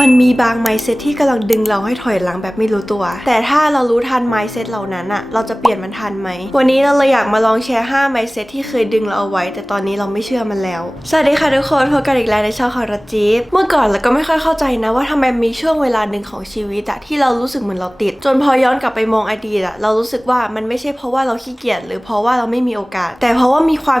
มันมีบาง mindset ที่กำลังดึงเราให้ถอยหลังแบบไม่รู้ตัว แต่ถ้าเรารู้ทัน mindset เหล่านั้นอะเราจะเปลี่ยนมันทันไหม วันนี้เราเลยอยากมาลองแชร์5 mindset ที่เคยดึงเราเอาไว้ แต่ตอนนี้เราไม่เชื่อมันแล้ว สวัสดีค่ะทุกคนพบกันอีกแล้วในช่องของรจีฟเมื่อก่อนเราก็ไม่ค่อยเข้าใจนะว่าทำไมมีช่วงเวลาหนึ่งของชีวิตอะที่เรารู้สึกเหมือนเราติด จนพอย้อนกลับไปมองอดีตอะเรารู้สึกว่ามันไม่ใช่เพราะว่าเราขี้เกียจหรือเพราะว่าเราไม่มีโอกาส แต่เพราะว่ามีความ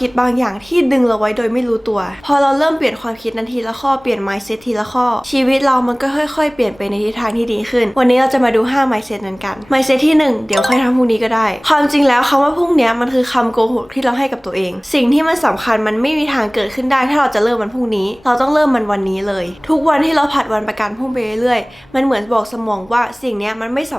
คิดบางอย่างที่ดึงเราไว้โดยไม่รู้ตัว พอเราเริ่มเปลี่ยนความคิดนั้นทีละข้อเปลี่ยน mindset ทีละข้อชีวิตเรามันก็ค่อยๆ เปลี่ยนไปในทิศทางที่ดีขึ้น วันนี้เราจะมาดู5 mindset นั้นกัน mindset ที่ 1 เดี๋ยวค่อยทำพรุ่งนี้ก็ได้ ความจริงแล้วคำว่าพรุ่งนี้มันคือคำโกหกที่เราให้กับตัวเอง สิ่งที่มันสำคัญมันไม่มีทางเกิดขึ้นได้ ถ้าเราจะเริ่มมันพรุ่งนี้ เราต้องเริ่มมันวันนี้เลย ทุกวันที่เราผัดวันประกันพรุ่งไปเรื่อยๆ มันเหมือนบอกสมองว่าสิ่งนี้มันไม่ส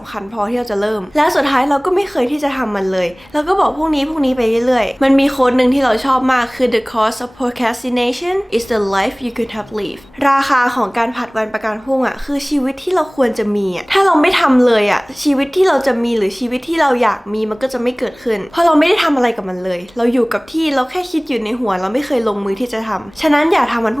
ำคัญพอที่เราจะเริ่ม และสุดท้ายเราก็ไม่เคยที่จะทำมันเลยแล้วก็บอกพรุ่งนี้พรุ่งนี้ไปเรื่อยๆ มันมีโค้ดหนึ่งที่เราชอบมากคือ the cost of procrastination is the life you could have lived ราคาของการผัดวันประกันพรุ่งอะคือชีวิตที่เราควรจะมีอะถ้าเราไม่ทำเลยอะชีวิตที่เราจะมีหรือชีวิตที่เราอยากมีมันก็จะไม่เกิดขึ้น เพราะเราไม่ได้ทำอะไรกับมันเลย เราอยู่กับที่เราแค่คิดอยู่ในหัว เราไม่เคยลงมือที่จะทำฉะนั้นอย่าทำวันพ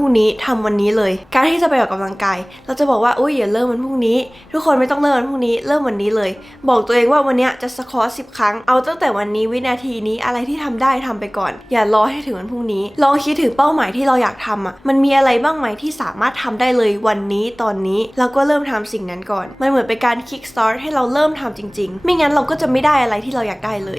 รุ่งนี้ทำวันนี้เลย การที่จะไปออกกำลังกาย เราจะบอกว่าอุ้ยอย่าเริ่มวันพรุ่งนี้ ทุกคนไม่ต้องเริ่มวันพรุ่งนี้ เริ่มวันนี้เลย บอกตัวเองว่าวันนี้จะสควอตสิบครั้งเอาตั้งแต่วันนี้วินาทีนี้อะไรที่ทำได้ทำไปก่อน อย่ารอให้ถึงวันพรุ่งนี้ลองคิดถึงเป้าหมายที่เราอยากทำอะมันมีอะไรบ้างไหมที่สามารถทำได้เลยวันนี้ตอนนี้ เราก็เริ่มทำสิ่งนั้นก่อน มันเหมือนเป็นการ kick start ให้เราเริ่มทำจริง ๆ ไม่งั้นเราก็จะไม่ได้อะไรที่เราอยากได้เล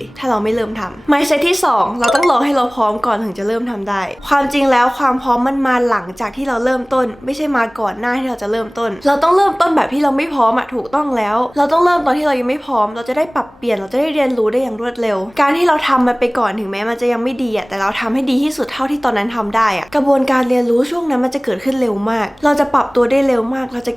ย ถ้าเราไม่เริ่มทำ mindset ที่สองเราต้องรอให้เราพร้อมก่อนถึงจะเริ่มทำได้ ความจริงแล้วความพร้อมมันมาหลังจากที่เราเริ่มต้น ไม่ใช่มาก่อนหน้าที่เราจะเริ่มต้น เราต้องเริ่มต้นแบบที่เราไม่พร้อมอะถูกต้องแล้ว เราต้องเริ่มตอนที่เรายังไม่พร้อม เราจะได้ปรับเปลี่ยนเราจะได้เรียนรู้ได้อย่างรวดเร็ว การที่เราทำมันไปก่อนถึงแม้มันจะยังไม่ดีอะแต่เราทำให้ดีที่สุดเท่าที่ตอนนั้นทำได้อะกระบวนการเรียนรู้ช่วงนั้นมันจะเกิดขึ้นเร็วมาก เราจะปรับตัวได้เร็วมาก เราจะ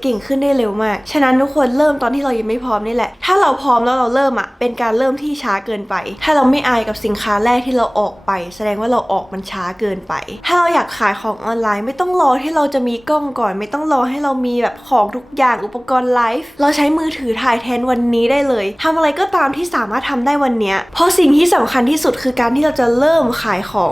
เก่งขึ้นได้เร็วมาก ฉะนั้นทุกคนเริ่มตอนที่เรายังไม่พร้อมนี่แหละ ถ้าเราพร้อมแล้วเราเริ่มอะเป็นการเริ่มที่ช้าเกินไป ถ้าเราไม่อายกับสินค้าแรกที่เราออกไป แสดงว่าเราออกมันช้าเกินไป ถ้าเราอยากขายของออนไลน์ ไม่ต้องรอให้เราจะมีกล้องก่อน ไม่ต้องรอให้เรามีแบบของทุกอย่างอุปกรณ์ไลฟ์เราใช้มือถือถ่ายแทนวันนี้ได้เลยทำอะไรก็ตามที่สามารถทำได้วันนี้ เพราะสิ่งที่สำคัญที่สุดคือการที่เราจะเริ่มขายของ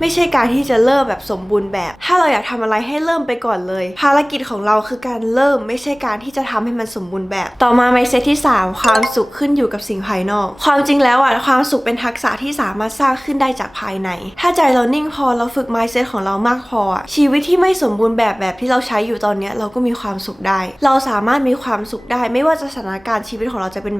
ไม่ใช่การที่จะเริ่มแบบสมบูรณ์แบบ ถ้าเราอยากทำอะไรให้เริ่มไปก่อนเลย ภารกิจของเราคือการเริ่มไม่ใช่การที่จะทำให้มันสมบูรณ์แบบ ต่อมาไมเซตที่ 3 ความสุขขึ้นอยู่กับสิ่งภายนอก ความจริงแล้วอะความสุขเป็นทักษะที่สามารถสร้างขึ้นได้จากภายใน ถ้าใจเรานิ่งพอเราฝึก mindset ของเรามากพออะชีวิตที่ไม่สมบูรณ์แบบแบบที่เราใช้อยู่ตอนนี้เราก็มีความสุขได้ เราสามารถมีความสุขได้ ไม่ว่าจะสถานการณ์ชีวิตของเราจะเป็น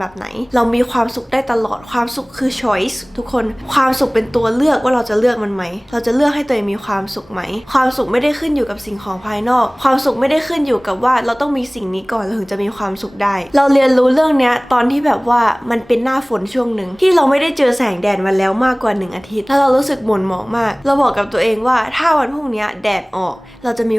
แบบไหน เรามีความสุขได้ตลอดความสุขคือ choice ทุกคนความสุขเป็นตัวเลือกว่าเราจะเลือกมันไหม เราจะเลือกให้ตัวเองมีความสุขไหม ความสุขไม่ได้ขึ้นอยู่กับสิ่งของภายนอก ความสุขไม่ได้ขึ้นอยู่กับว่าเราต้องมีสิ่งนี้ก่อนเราถึงจะมีความสุขได้ เราเรียนรู้เรื่องเนี้ยตอนที่แบบว่ามันเป็นหน้าฝนช่วงหนึ่งที่เราไม่ได้เจอแสงแดดมาแล้วมากกว่าหนึ่งอาทิตย์ แล้วเรารู้สึกหม่นหมองมาก เราบอกกับตัวเองว่าถ้าวันพรุ่งนี้แดดออก เราจะมี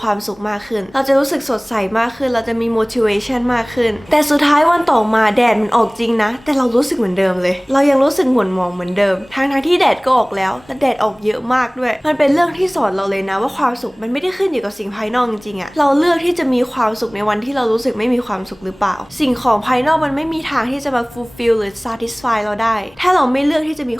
ความสุขมากขึ้น เราจะรู้สึกสดใสมากขึ้น เราจะมี motivation มากขึ้น แต่สุดท้ายวันต่อมาแดดมันออกจริงนะ แต่เรารู้สึกเหมือนเดิมเลย เรายังรู้สึกหม่นหมองเหมือนเดิมทั้งทั้งที่แดดก็ออกแล้วและแดดออกเยอะมากด้วย มันเป็นเรื่องที่สอนเราเลยนะว่าความสุขมันไม่ได้ขึ้นอยู่กับสิ่งภายนอกจริงๆอะเราเลือกที่จะมีความสุขในวันที่เรารู้สึกไม่มีความสุขหรือเปล่า สิ่งของภายนอกมันไม่มีทางที่จะมา fulfill หรือ satisfy เราได้ ถ้าเราไม่เลือกที่จะมี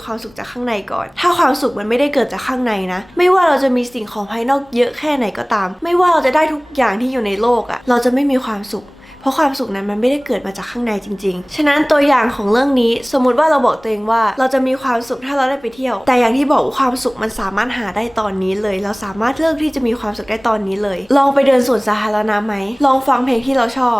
ความสุขจากข้างในก่อน ถ้าความสุขมันไม่ได้เกิดจากข้างในนะ ไม่ว่าเราจะมีสิ่งของภายนอกเยอะแค่ไหนก็ตาม ไม่ว่าเราจะได้ทุกอย่างที่อยู่ในโลกอะเราจะไม่มีความสุข เพราะความสุขนั้นมันไม่ได้เกิดมาจากข้างในจริง ๆ ฉะนั้นตัวอย่างของเรื่องนี้สมมุติว่าเราบอกตัวเองว่าเราจะมีความสุขถ้าเราได้ไปเที่ยว แต่อย่างที่บอกว่าความสุขมันสามารถหาได้ตอนนี้เลย เราสามารถเลือกที่จะมีความสุขได้ตอนนี้เลย ลองไปเดินสวนสาธารณะไหมลองฟังเพลงที่เราชอบ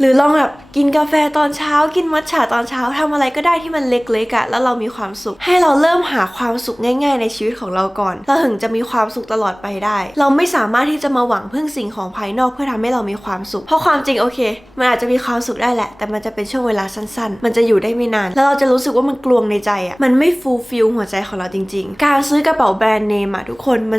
หรือลองแบบกินกาแฟตอนเช้า กินมัทฉะตอนเช้าทำอะไรก็ได้ที่มันเล็กๆอะแล้วเรามีความสุข ให้เราเริ่มหาความสุขง่าย ๆ ในชีวิตของเราก่อน เราถึงจะมีความสุขตลอดไปได้ เราไม่สามารถที่จะมาหวังพึ่งสิ่งของภายนอกเพื่อทำให้เรามีความสุข เพราะความจริงโอเคมันอาจจะจะมีความสุขได้แหละ แต่มันจะเป็นช่วงเวลาสั้นๆ มันจะอยู่ได้ไม่นาน แล้วเราจะรู้สึกว่ามันกลวงในใจอะมันไม่ฟูลฟิลหัวใจของเราจริง ๆ การซื้อกระเป๋าแบรนด์เนมอะทุกคน มั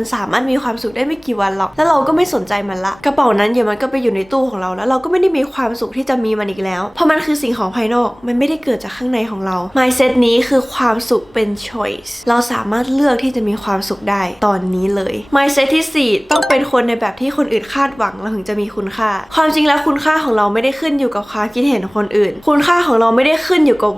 นสามารถมีความสุขได้ไม่กี่วันหรอก แล้วเราก็ไม่สนใจมันละ กระเป๋านั้นเดี๋ยวมันก็ไปอยู่ในตู้ของเรา แล้วเราก็ไม่ได้มีความสุขที่จะมีมันอีกแล้ว เพราะมันคือสิ่งของภายนอก มันไม่ได้เกิดจากข้างในของเรา mindset นี้คือความสุขเป็น choice เราสามารถเลือกที่จะมีความสุขได้ตอนนี้เลย mindset ที่ 4 ต้องเป็นคนในแบบที่คนอื่นคาดหวังเราถึงจะมีคุณค่า ความจริงแล้วคุณค่าของเราไม่ได้ขึ้นอยู่กับความคิดเห็นคนอื่น คุณค่าของเราไม่ได้ขึ้นอยู่กับ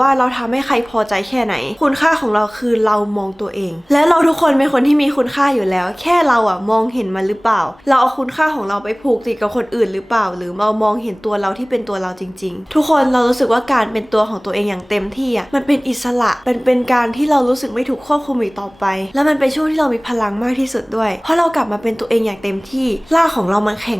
ว่าเราทำให้ใครพอใจแค่ไหน คุณค่าของเราคือเรามองตัวเอง และเราทุกคนเป็นคนที่มีคุณค่าอยู่แล้ว แค่เราอะมองเห็นมันหรือเปล่า เราเอาคุณค่าของเราไปผูกติดกับคนอื่นหรือเปล่า หรือเรามองเห็นตัวเราที่เป็นตัวเราจริง ๆ ทุกคนเรารู้สึกว่าการเป็นตัวของตัวเองอย่างเต็มที่อะมันเป็นอิสระเป็นเป็นการที่เรารู้สึกไม่ถูกควบคุมอีกต่อไป แล้วมันเป็นช่วงที่เรามีพลังมากที่สุดด้วย เพราะเรากลับมาเป็นตัวเองอย่างเต็มที่รากของเรามันแข็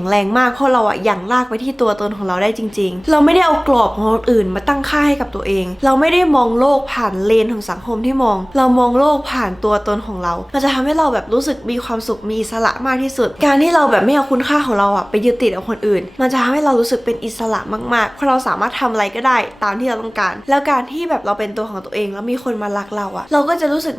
งแรงมากเพราะเราอะอย่างลากไปที่ตัวตนของเราได้จริงๆเราไม่ได้เอากรอบของคนอื่นมาตั้งค่าให้กับตัวเอง เราไม่ได้มองโลกผ่านเลนของสังคมที่มอง เรามองโลกผ่านตัวตนของเรา มันจะทำให้เราแบบรู้สึกมีความสุขมีอิสระมากที่สุด การที่เราแบบไม่เอาคุณค่าของเราอะไปยึดติดกับคนอื่น มันจะทำให้เรารู้สึกเป็นอิสระมากๆ เพราะเราสามารถทำอะไรก็ได้ตามที่เราต้องการ แล้วการที่แบบเราเป็นตัวของตัวเอง แล้วมีคนมารักเราอะเราก็จะรู้สึก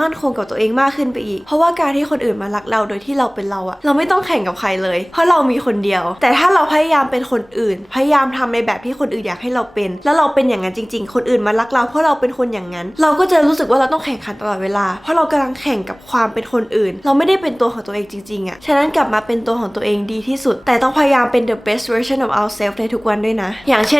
มั่นคงกับตัวเองมากขึ้นไปอีก เพราะว่าการที่คนอื่นมารักเราโดยที่เราเป็นเราอะเราไม่ต้องแข่งกับใครเลย เพราะเรามีคนเดียว แต่ถ้าเราพยายามเป็นคนอื่น พยายามทำในแบบที่คนอื่นอยากให้เราเป็น แล้วเราเป็นอย่างนั้นจริง ๆ คนอื่นมารักเราเพราะเราเป็นคนอย่างนั้น เราก็จะรู้สึกว่าเราต้องแข่งขันตลอดเวลา เพราะเรากำลังแข่งกับความเป็นคนอื่น เราไม่ได้เป็นตัวของตัวเองจริงๆอะฉะนั้นกลับมาเป็นตัวของตัวเองดีที่สุด แต่ต้องพยายามเป็น the best version of ourselves ในทุกวันด้วยนะ อย่างเช่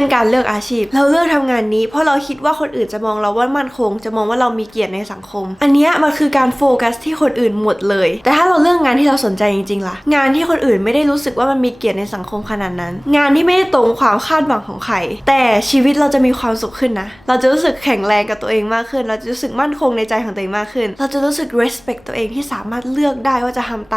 นการเลือกอาชีพ เราเลือกทำงานนี้ เพราะเราคิดว่าคนอื่นจะมองเราว่ามั่นคง จะมองว่าเรามีเกียรติในสังคม อันนี้มันคือการโฟกัสที่คนอื่นหมดเลย แต่ถ้าเราเลือกงานที่เราสนใจจริงๆล่ะ งานที่คนอื่นไม่ได้รู้สึกว่ามันมีเกียรติในสังคมขนาดนั้น งานที่ไม่ได้ตรงความคาดหวังของใคร แต่ชีวิตเราจะมีความสุขขึ้นนะ เราจะรู้สึกแข็งแรงกับตัวเองมากขึ้น เราจะรู้สึกมั่นคงในใจของตัวเองมากขึ้น เราจะรู้สึก respect ตัวเองที่สามารถเลือกได้ว่าจะทำต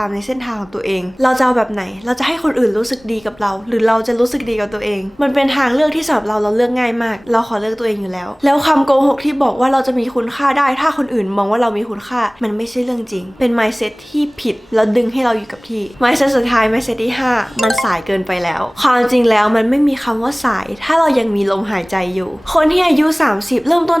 ามในเส้นทางของตัวเอง เราจะเอาแบบไหน เราจะให้คนอื่นรู้สึกดีกับเรา หรือเราจะรู้สึกดีกับตัวเอง มันเป็นทางเลือกที่สำหรับเราเราเลือกง่ายมาก เราขอเลือกตัวเองอยู่แล้ว แล้วคำโกหกที่บอกว่าเราจะมีคุณค่าได้ ถ้าคนอื่นมองว่าเรามีคุณค่า มันไม่ใช่เรื่องจริง เป็น mindset ที่ผิด แล้วดึงให้เราอยู่กับที่ mindset สุดท้าย mindset ที่ห้ามันสายเกินไปแล้ว ความจริงแล้วมันไม่มีคำว่าสาย ถ้าเรายังมีลมหายใจอยู่ คนที่อายุ 30 เริ่มต้น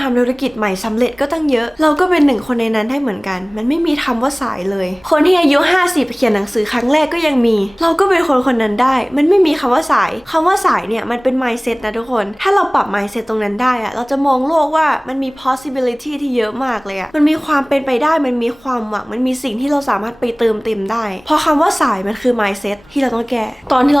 ทำธุรกิจใหม่สำเร็จก็ตั้งเยอะ เราก็เป็นหนึ่งคนในนั้นได้เหมือนกัน มันไม่มีคำว่าสายเลย คนที่อายุ 50 เขียนหนังสือครั้งแรกก็ยังมี เราก็เป็นคนคนนั้นได้ มันไม่มีคำว่าสายคำว่าสายเนี่ยมันเป็น mindset นะทุกคน ถ้าเราปรับ mindset ตรงนั้นได้อะเราจะมองโลกว่ามันมี possibility ที่เยอะมากเลยอะมันมีความเป็นไปได้ มันมีความหวัง มันมีสิ่งที่เราสามารถไปเติมเต็มได้ เพราะคำว่าสายมันคือ mindset ที่เราต้องแก้ ตอนที่เร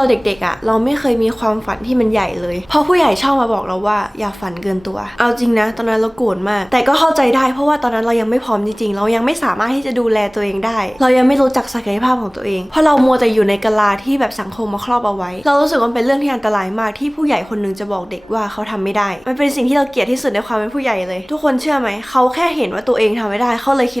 าเด็กๆอะเราไม่เคยมีความฝันที่มันใหญ่เลย เพราะผู้ใหญ่ชอบมาบอกเราว่าอย่าฝันเกินตัว เอาจริงนะ ตอนนั้นเราโกรธมาก แต่ก็เข้าใจได้เพราะว่าตอนนั้นเรายังไม่พร้อมจริงๆ เรายังไม่สามารถที่จะดูแลตัวเองได้ เรายังไม่รู้จักศักยภาพของตัวเอง เพราะเรามัวแต่อยู่ในกะลาที่แบบสังคมมาครอบเอาไว้ เรารู้สึกว่าเป็นเรื่องที่อันตรายมากที่ผู้ใหญ่คนหนึงจะบอกเด็กว่าเขาทำไม่ได้ มันเป็นสิ่งที่เราเกลียดที่สุดในความเป็นผู้ใหญ่เลย ทุกคนเชื่อไหมเขาแค่เห็นว่าตัวเองทำไม่ได้ เขาเลยคิ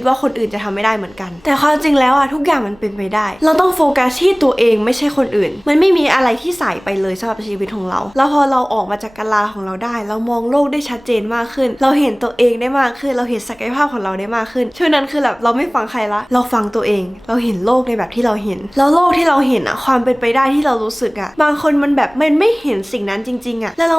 ดว่าคนอื่นจะทำไม่ได้เหมือนกัน แต่ความจริงแล้วอะทุกอย่างมันเป็นไปได้ เราต้องโฟกัสที่ตัวเองไม่ใช่คนอื่น มันไม่มีอะไรที่สายไปเลยสำหรับชีวิตของเราแล้วพอเราออกมาจากกะลาของเราได้ เรามองโลกได้ชัดเจนมากขึ้น เราเห็นตัวเองได้มากขึ้น เราเห็นศักยภาพของเราได้มากขึ้นช่วงนั้นคือแบบเราไม่ฟังใครละ เราฟังตัวเอง เราเห็นโลกในแบบที่เราเห็น แล้วโลกที่เราเห็นอะความเป็นไปได้ที่เรารู้สึกอะบางคนมันแบบมันไม่เห็นสิ่งนั้นจริงๆอะแล้วเรา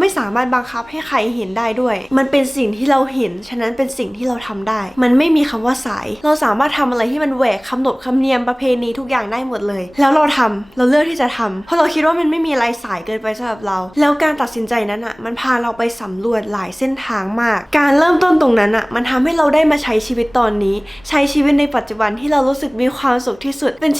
ไม่สามารถบังคับให้ใครเห็นได้ด้วย มันเป็นสิ่งที่เราเห็น ฉะนั้นเป็นสิ่งที่เราทำได้ มันไม่มีคำว่าสาย เราสามารถทำอะไรที่มันแหวกคำหนบคำเนียมประเพณีทุกอย่างได้หมดเลย แล้วเราทำเราเลือกที่จะทำเพราะเราคิดว่ามันไม่มีอะไรสายเกินไปสำหรับเราแล้วการตัดสินใจนั้นอะมันพาเราไปสำรวจหลายเส้นทางมาก การเริ่มต้นตรงนั้นอะมันทำให้เราได้มาใช้ชีวิตตอนนี้ ใช้ชีวิตในปัจจุบันที่เรารู้สึกมีความสุขที่สุด เป็น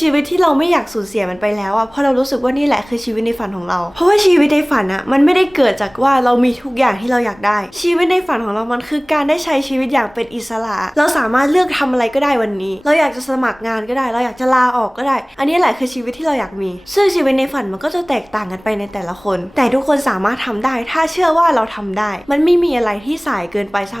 ชีวิตที่เราไม่อยากสูญเสียมันไปแล้วอะเพราะเรารู้สึกว่านี่แหละคือชีวิตในฝันของเรา เพราะว่าชีวิตในฝันอะมันไม่ได้เกิดจากว่าเรามีทุกอย่างที่เราอยากได้ ชีวิตในฝันของเรา มันคือการได้ใช้ชีวิตอย่างเป็นอิสระ เราสามารถเลือกทำอะไรก็ได้วันนี้ เราอยากจะสมัครงานก็ได้ เราอยากจะลาออกก็ได้ อันนี้แหละคือชีวิตที่เราอยากมี ซึ่งชีวิตในฝันมันก็จะแตกต่างกันไปในแต่ละคน แต่ทุกคนสามารถทำได้ ถ้าเชื่อว่าเราทำได้ มันไม่มีอะไรที่สายเกินไปสำห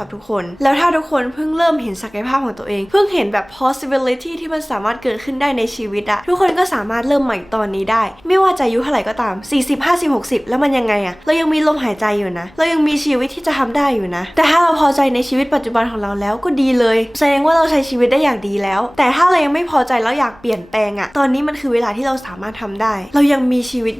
รับทุกคน แล้วถ้าทุกคนเพิ่งเริ่มเห็นศักยภาพของตัวเอง เพิ่งเห็นแบบ possibility ที่มันสามารถเกิดขึ้นได้ในชีวิตอะทุกคนก็สามารถเริ่มใหม่ตอนนี้ได้ ไม่ว่าจะอายุเท่าไหร่ก็ตาม 40 50 60 แล้วมันยังไงอะเรายังมีลมหายใจอยู่นะ เรายังมีชีวิตที่จะทำได้อยู่นะ แต่ถ้าเราพอใจในชีวิตปัจจุบันของเราแล้วก็ดีเลย แสดงว่าเราใช้ชีวิตได้อย่างดีแล้ว แต่ถ้าเรายังไม่พอใจแล้วอยากเปลี่ยนแปลงอะตอนนี้มันคือเวลาที่เราสามารถทำได้ เรายังมีชีวิต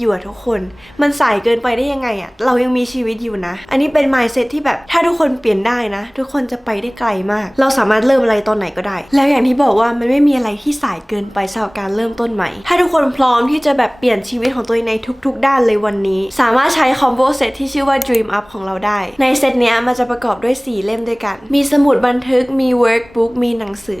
อยู่ทุกคน มันสายเกินไปได้ยังไงอะเรายังมีชีวิตอยู่นะ อันนี้เป็น mindset ที่แบบถ้าทุกคนเปลี่ยนได้นะ ทุกคนจะไปได้ไกลมาก เราสามารถเริ่มอะไรตอนไหนก็ได้ แล้วอย่างที่บอกว่ามันไม่มีอะไรที่สายเกินไปสำหรับการเริ่มต้นใหม่ ถ้าทุกคนพร้อมที่จะแบบเปลี่ยนชีวิตของตัวเองในทุก ๆ ด้านเลยวันนี้ สามารถใช้คอมโบเซตที่ชื่อว่า Dream Up ของเราได้ ในเซตเนี้ยมันจะประกอบด้วย 4 เล่มด้วยกัน มีสมุดบันทึกมี workbook มีหนังสื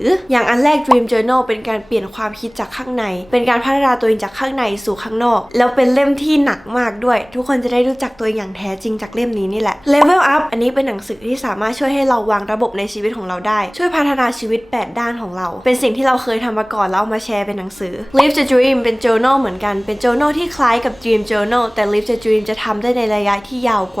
อ อย่างอันแรก Dream Journal เป็นการเปลี่ยนความคิดจากข้างใน เป็นการพัฒนาตัวเองจากข้างในสู่ข้างนอก แล้วเป็นเล่มที่หนักมากด้วย ทุกคนจะได้รู้จักตัวเองอย่างแท้จริงจากเล่มนี้นี่แหละ Level Up อันนี้เป็นหนังสือที่สามารถช่วยให้เราวางระบบในชีวิตของเราได้ ช่วยพัฒนาชีวิต 8 ด้านของเรา เป็นสิ่งที่เราเคยทำมาก่อนแล้วเอามาแชร์เป็นหนังสือ Live the Dream เป็น journal เหมือนกัน เป็น journal ที่คล้ายกับ Dream Journal แต่ Live the Dream จะทำได้ในระยะที่ยาวก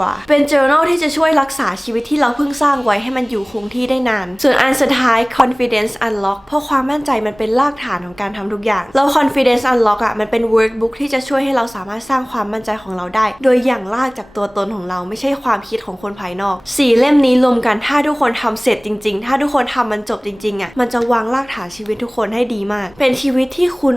ว่า เป็น journal ที่จะช่วยรักษาชีวิตที่เราเพิ่งสร้างไว้ให้มันอยู่คงที่ได้นาน ส่วนอันสุดท้าย confidence unlock เพราะความมั่นใจมันเป็นรากฐานของการทำทุกอย่างแล้ว confidence unlock อะมันเป็น workbook ที่จะช่วยให้เราสามารถสร้างความมั่นใจของเราได้ โดยอย่างลากจากตัวตนของเราไม่ใช่ความคิดของคนภายนอกสี่เล่มนี้รวมกันถ้าทุกคนทำเสร็จจริง ๆ ถ้าทุกคนทำมันจบจริงๆอะมันจะวางรากฐานชีวิตทุกคนให้ดีมาก เป็นชีวิตที่คุณ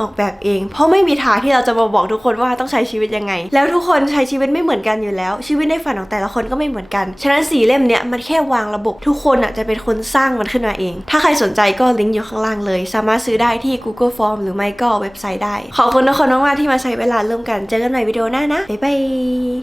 ออกแบบเอง เพราะไม่มีทางที่เราจะมาบอกทุกคนว่าต้องใช้ชีวิตยังไง แล้วทุกคนใช้ชีวิตไม่เหมือนกันอยู่แล้ว ชีวิตในฝันของแต่ละคนก็ไม่เหมือนกันฉะนั้นสี่เล่มเนี้ยมันแค่วางระบบทุกคนอะจะเป็นคนสร้างมันขึ้นมาเอง ถ้าใครสนใจก็ลิงก์อยู่ข้างล่างเลย สามารถซื้อได้ที่ Google Form หรือไม่ก็เว็บไซต์ได้ ขอบคุณทุกคนมากๆที่มาใช้เวลาร่วมกัน เจอกันใหม่วิดีโอหน้านะ บ๊ายบาย kasih.